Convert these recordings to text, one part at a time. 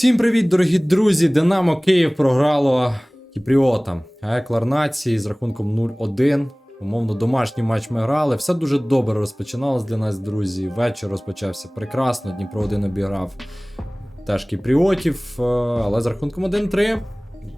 Всім привіт, дорогі друзі! Динамо Київ програло Кіпріотам. АЕК Ларнації з рахунком 0-1. Умовно, домашній матч ми грали. Все дуже добре розпочиналось для нас, друзі. Вечір розпочався прекрасно. Дніпро 1 обіграв теж Кіпріотів, е, але з рахунком 1-3.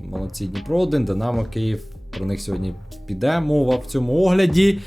Молодці Дніпро 1, Динамо Київ. Про них сьогодні піде мова в цьому огляді.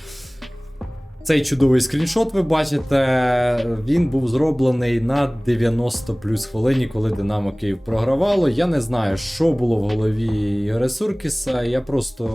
Цей чудовий скріншот, ви бачите, він був зроблений на 90 плюс хвилині, коли Динамо Київ програвало. Я не знаю, що було в голові Ігоря Суркіса. Я просто.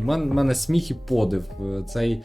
У мене, мене сміх і подив. Цей,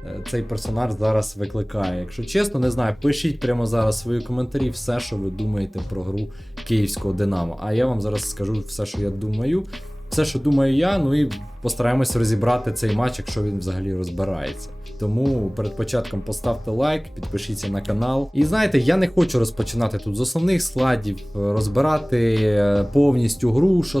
цей персонаж зараз викликає. Якщо чесно, не знаю, пишіть прямо зараз свої коментарі, все, що ви думаєте про гру київського Динамо. А я вам зараз скажу все, що я думаю. Все, що думаю я, ну і постараємось розібрати цей матч, якщо він взагалі розбирається. Тому перед початком поставте лайк, підпишіться на канал. І знаєте, я не хочу розпочинати тут з основних складів, розбирати е, повністю гру, що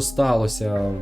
сталося.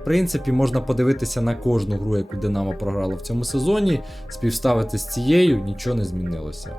В принципі, можна подивитися на кожну гру, яку Динамо програла в цьому сезоні, співставити з цією, нічого не змінилося.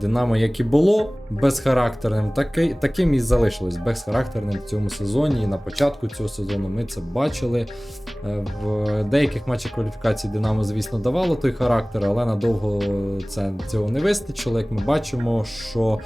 Динамо, як і було, безхарактерним, таки, таким і залишилось безхарактерним в цьому сезоні. І на початку цього сезону ми це бачили. Е, В деяких матчах кваліфікації Динамо, звісно, давало той характер, але надовго це, цього не вистачило. Як ми бачимо, що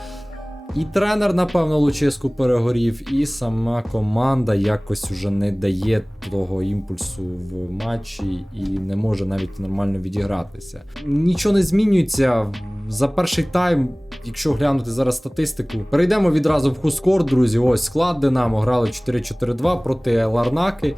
і тренер, напевно, Луческу перегорів, і сама команда якось уже не дає того імпульсу в матчі і не може навіть нормально відігратися. Нічого не змінюється. За перший тайм, якщо глянути зараз статистику, перейдемо відразу в хускор, друзі. Ось склад Динамо грали 4-4-2 проти Ларнаки.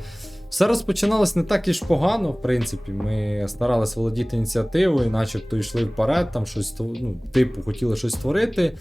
Все розпочиналось не так і ж погано, в принципі. Ми старалися володіти ініціативою, начебто йшли вперед, там щось ну, типу хотіли щось створити.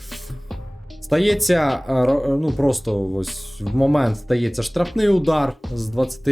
Стається, ну просто ось в момент стається штрафний удар з 20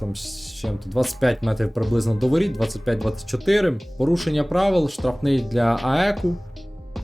там, з чим-то, 25 метрів приблизно до воріт, 25-24. Порушення правил, штрафний для АЕКу.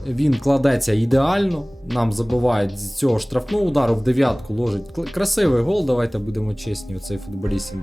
Він кладеться ідеально. Нам забувають з цього штрафного удару в дев'ятку ложить красивий гол. Давайте будемо чесні. Оцей футболіст,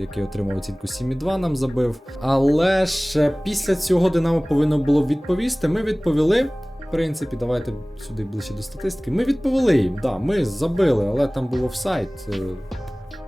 який отримав оцінку 7,2, нам забив. Але ж після цього Динамо повинно було відповісти. Ми відповіли. Принципі, давайте сюди ближче до статистики. Ми відповіли їм, да, ми забили, але там був офсайд.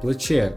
Плече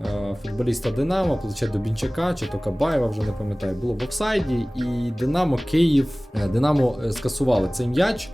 е, футболіста Динамо, плече Дубінчака чи то Кабаєва, вже не пам'ятаю, було в офсайді. І Динамо Київ, е, Динамо скасували цей м'яч.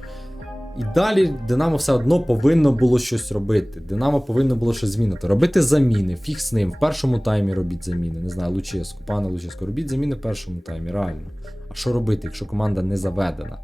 І далі Динамо все одно повинно було щось робити. Динамо повинно було щось змінити. Робити заміни, фіг з ним. В першому таймі робіть заміни. Не знаю, Луческу, пане Луческу, робіть заміни в першому таймі, реально. А що робити, якщо команда не заведена?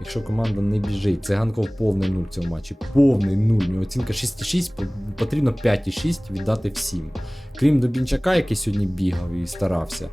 Якщо команда не біжить, циганков повний нуль в цьому матчі. Повний нуль. У нього оцінка 6,6, потрібно 5,6 віддати всім. Крім Дубінчака, який сьогодні бігав і старався.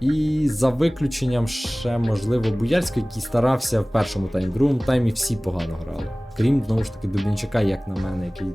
І за виключенням ще, можливо, Буяльського, який старався в першому таймі. В другому таймі всі погано грали. Крім, знову ж таки, Дубінчака, як на мене, який.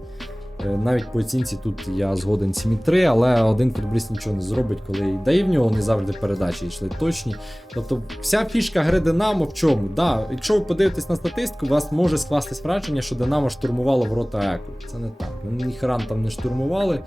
Навіть по оцінці тут я згоден 7,3, але один футболіст нічого не зробить, коли дає в нього не завжди передачі йшли точні. Тобто вся фішка гри Динамо в чому? Да, Якщо ви подивитесь на статистику, у вас може скластись враження, що Динамо штурмувало ворота Еку. Це не так. Вони ніхран там не штурмували.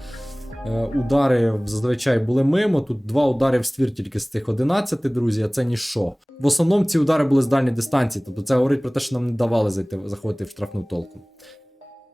Удари зазвичай були мимо. Тут два удари в ствір тільки з тих 11, друзі, а це ніщо. В основному ці удари були з дальньої дистанції, тобто це говорить про те, що нам не давали зайти, заходити в штрафну толку.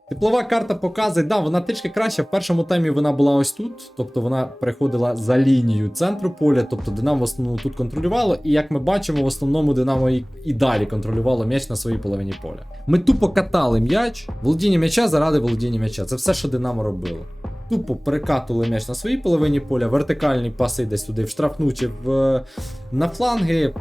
Теплова карта показує, да, вона трішки краще. В першому таймі вона була ось тут, тобто вона переходила за лінію центру поля, тобто Динамо в основному тут контролювало, і як ми бачимо, в основному Динамо і, і далі контролювало м'яч на своїй половині поля. Ми тупо катали м'яч, володіння м'яча заради володіння м'яча. Це все, що Динамо робило. Тупо перекатували м'яч на своїй половині поля, вертикальні паси десь туди в штрафну чи в, на фланги,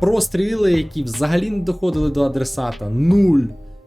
простріли, які взагалі не доходили до адресата. Нуль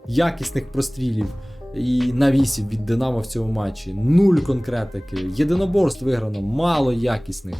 якісних прострілів і навісів від Динамо в цьому матчі. Нуль конкретики. Єдиноборств виграно, мало якісних.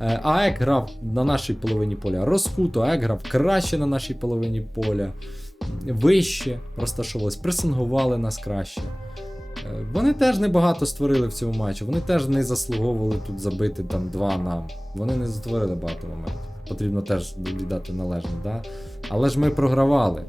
Е, АЕК грав на нашій половині поля розкуто, АЕК грав краще на нашій половині поля, вище розташовувались, пресингували нас краще. Е, вони теж небагато створили в цьому матчі, вони теж не заслуговували тут забити там два нам. Вони не затворили багато моментів. Потрібно теж віддати належне, да? але ж ми програвали.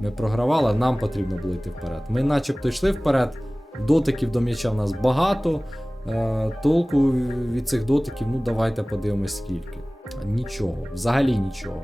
Ми програвали, нам потрібно було йти вперед. Ми начебто йшли вперед, дотиків до м'яча в нас багато. Е, толку від цих дотиків, ну давайте подивимось скільки. Нічого, взагалі нічого.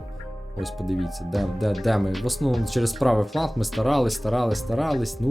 Ось подивіться, де, де, де ми. В основному через правий фланг ми старались, старались, старались. Ну,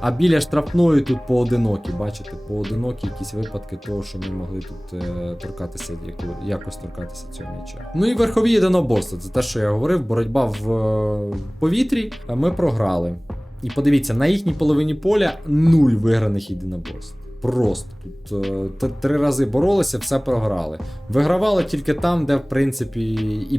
а біля штрафної тут поодинокі, бачите, поодинокі якісь випадки того, що ми могли тут е, торкатися, яко- якось торкатися цього м'яча. Ну і верхові єдиноборства. Це те, що я говорив, боротьба в е, повітрі. Ми програли. І подивіться, на їхній половині поля нуль виграних єдиноборств. Просто тут е, три рази боролися, все програли. Вигравали тільки там, де в принципі і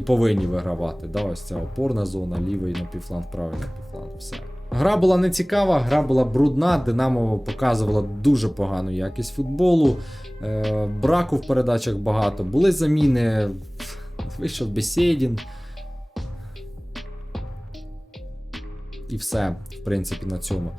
повинні вигравати. Да, ось ця опорна зона, лівий напівфланг, правий напівфланг, все. Гра була не цікава, гра була брудна. Динамо показувала дуже погану якість футболу. Е, браку в передачах багато. Були заміни. Вийшов Бесєдін. І все, в принципі, на цьому.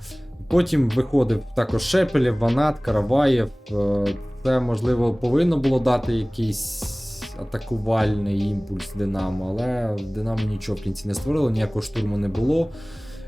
Потім виходив також Шепелєв, Ванат, Караваєв. Е, Це, можливо, повинно було дати якийсь атакувальний імпульс Динамо, але Динамо нічого в кінці не створило, ніякого штурму не було.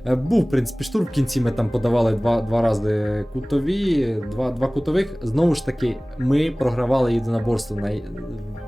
Е, Був, в принципі, штурм. В кінці ми там подавали два, два рази кутові, два, два кутових. Знову ж таки, ми програвали єдиноборство на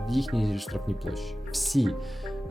їхній штрафній площі. Всі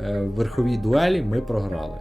е, верхові дуелі ми програли.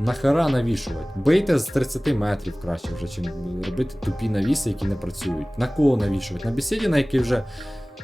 Нахера навішувати. Бийте з 30 метрів краще вже, чим робити тупі навіси, які не працюють. На кого навішувати? На Бесідіна, який вже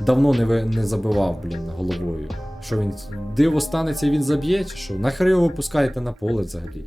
давно не, ви- не забивав, блін, головою. Що він диво станеться і він заб'є, чи що? Нахер його випускаєте на поле взагалі?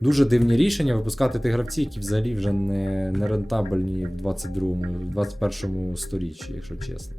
Дуже дивні рішення випускати тих гравців, які взагалі вже не, не рентабельні в 22-му, 21-му сторіччі, якщо чесно.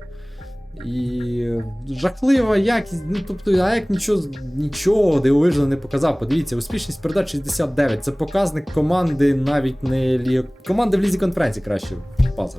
І жахлива якість. Ну тобто, а як нічого, нічого дивовижного не показав. Подивіться, успішність передач 69. Це показник команди навіть не лі... команди в лізі конференції краще в паз.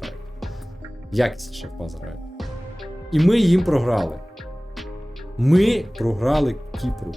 Якісніше в паз. І ми їм програли. Ми програли Кіпру.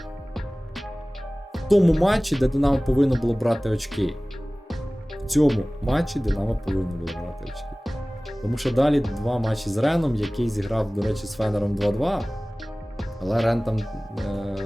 В тому матчі, де Динамо повинно було брати очки. В цьому матчі Динамо повинно було брати очки. Тому що далі два матчі з Реном, який зіграв, до речі, з Фенером 2-2. Але Рен там е,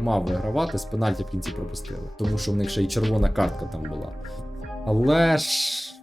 мав вигравати, з пенальті в кінці пропустили. Тому що в них ще й червона картка там була. Але ж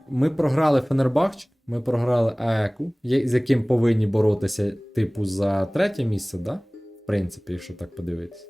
ми програли Фенербахч, ми програли АЕКу, з яким повинні боротися, типу, за третє місце, да? В принципі, якщо так подивитися.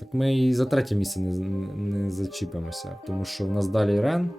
Так ми і за третє місце не, не зачіпимося, тому що в нас далі Рен.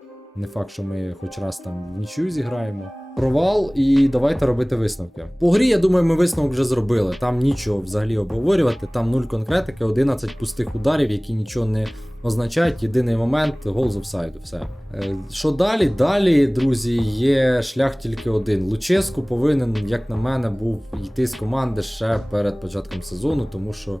Не факт, що ми хоч раз там в нічию зіграємо. Провал, і давайте робити висновки. По грі, я думаю, ми висновок вже зробили. Там нічого взагалі обговорювати, там нуль конкретики, 11 пустих ударів, які нічого не означають. Єдиний момент гол з офсайду. Все. Е, Що далі? Далі, друзі, є шлях тільки один. Луческу повинен, як на мене, був йти з команди ще перед початком сезону, тому що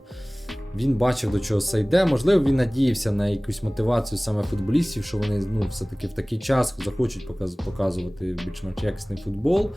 він бачив, до чого це йде. Можливо, він надіявся на якусь мотивацію саме футболістів, що вони ну, все-таки в такий час захочуть показ- показувати більш-менш якісний футбол.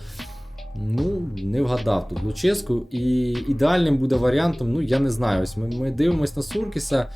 Ну, не вгадав тут Луческу. І ідеальним буде варіантом, ну я не знаю. Ось ми, ми дивимося на Суркіса.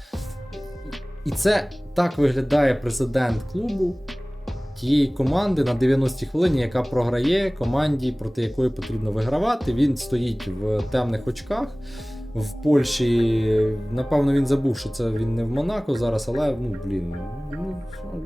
І це так виглядає президент клубу тієї команди на 90-й хвилині, яка програє команді, проти якої потрібно вигравати. Він стоїть в темних очках. В Польщі, напевно, він забув, що це він не в Монако зараз, але ну блін, ну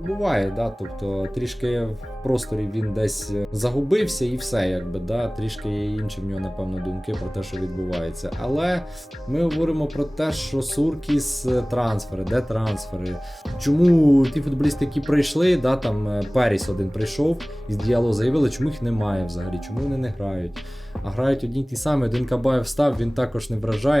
буває, да. Тобто трішки в просторі він десь загубився і все, якби да. Трішки є інші в нього, напевно, думки про те, що відбувається. Але ми говоримо про те, що Суркіс е, трансфери, де трансфери. Чому ті футболісти, які прийшли, да, там е, Періс один прийшов із діалогу заявили, чому їх немає взагалі, чому вони не грають. А грають одні ті самі, один Кабаєв став, він також не вражає,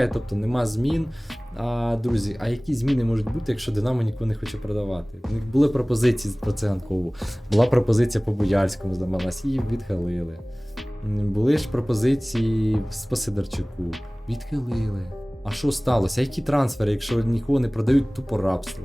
тобто нема змін. А друзі, а які зміни можуть бути, якщо Динамо нікого не хоче продавати? У них були пропозиції про циганкову, була пропозиція по Боярському, здавалась, її відхилили. Були ж пропозиції по Сидорчуку, відхилили. А що сталося? А які трансфери, якщо нікого не продають, тупо рабство?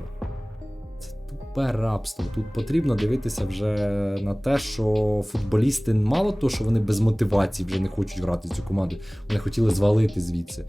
Тупе рабство. Тут потрібно дивитися вже на те, що футболісти мало того, що вони без мотивації вже не хочуть грати цю команду. Вони хотіли звалити звідси.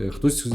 Е, Хтось е,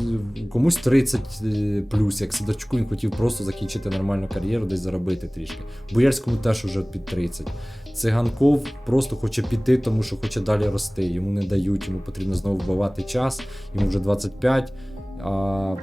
комусь 30 е, плюс, як Сидорчуку, він хотів просто закінчити нормальну кар'єру, десь заробити трішки. Боярському теж уже під 30. Циганков просто хоче піти, тому що хоче далі рости. Йому не дають, йому потрібно знову вбивати час, йому вже 25. А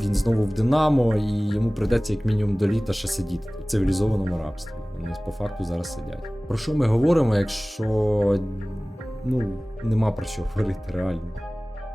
він знову в Динамо, і йому прийдеться як мінімум до літа ще сидіти в цивілізованому рабстві. Вони по факту зараз сидять. Про що ми говоримо, якщо ну, нема про що говорити реально?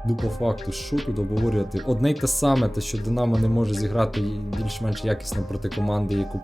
Ну, по факту, що тут обговорювати? Одне й те саме, те, що Динамо не може зіграти більш-менш якісно проти команди, яку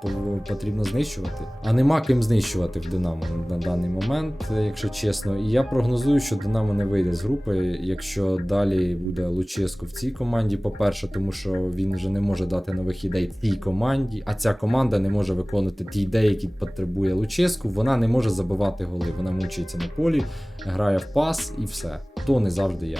потрібно знищувати. А нема ким знищувати в Динамо на даний момент, якщо чесно. І я прогнозую, що Динамо не вийде з групи, якщо далі буде Луческо в цій команді. По-перше, тому що він вже не може дати нових ідей цій команді, а ця команда не може виконувати ті ідеї, які потребує Луческу. Вона не може забивати голи. Вона мучається на полі, грає в пас і все. То не завжди я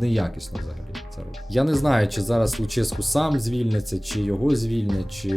неякісно взагалі це робить. Я не знаю, чи зараз Луческу сам звільниться, чи його звільнять, чи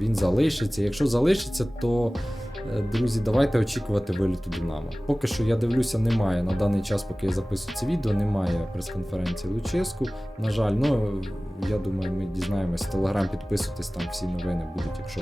він залишиться. Якщо залишиться, то. е, Друзі, давайте очікувати виліту Динамо. Поки що я дивлюся, немає на даний час, поки я записую це відео, немає прес-конференції Луческу. На жаль, ну я думаю, ми дізнаємось. Телеграм підписуйтесь, там всі новини будуть, якщо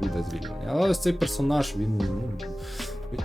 буде звільнення. Але ось цей персонаж, він ну,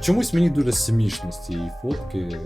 чомусь мені дуже смішно з цієї фотки.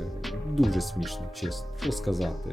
Дуже смішно, чесно. Що сказати?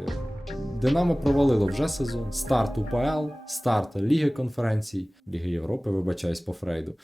Динамо провалило вже сезон. Старт УПЛ, старт Ліги конференцій, Ліги Європи, вибачаюсь по Фрейду.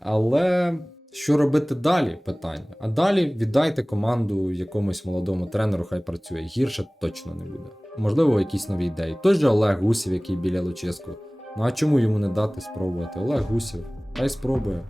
Але що робити далі? Питання. А далі віддайте команду якомусь молодому тренеру, хай працює. Гірше точно не буде. Можливо, якісь нові ідеї. Той же Олег Гусів, який біля Луческу. Ну а чому йому не дати спробувати? Олег Гусів, хай спробує.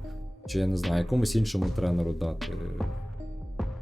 Чи я не знаю, якомусь іншому тренеру дати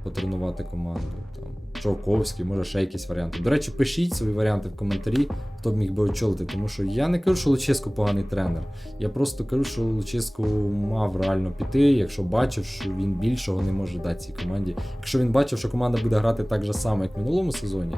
потренувати команду. Там Човковський, може ще якісь варіанти. До речі, пишіть свої варіанти в коментарі, хто б міг би очолити, тому що я не кажу, що Луческо поганий тренер. Я просто кажу, що Луческо мав реально піти, якщо бачив, що він більшого не може дати цій команді. Якщо він бачив, що команда буде грати так же само, як в минулому сезоні,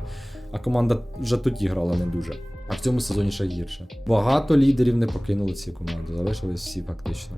а команда вже тоді грала не дуже. А в цьому сезоні ще гірше. Багато лідерів не покинули цю команду, залишились всі фактично.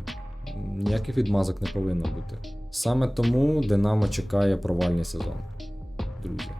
Ніяких відмазок не повинно бути. Саме тому Динамо чекає провальний сезон. Друзі.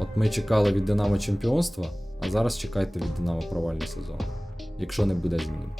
От ми чекали від Динамо чемпіонства, а зараз чекайте від Динамо провальний сезон. Якщо не буде змін.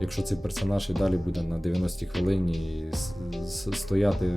Якщо цей персонаж і далі буде на 90-й хвилині стояти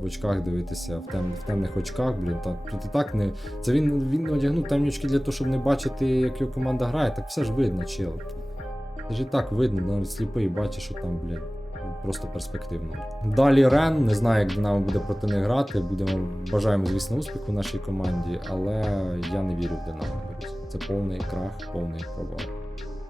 в очках, дивитися в, тем, в темних очках, блін, та тут і так не. Це він, він одягнув темні очки для того, щоб не бачити, як його команда грає, так все ж видно, чел. Це ж і так видно, навіть сліпий бачиш, що там, блін, просто перспективно. Далі Рен, не знаю, як Динамо буде проти них грати. Будемо бажаємо, звісно, успіху нашій команді, але я не вірю в Динамо. Це повний крах, повний провал.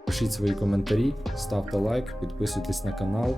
Пишіть свої коментарі, ставте лайк, підписуйтесь на канал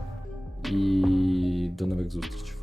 і до нових зустрічей.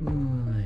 М.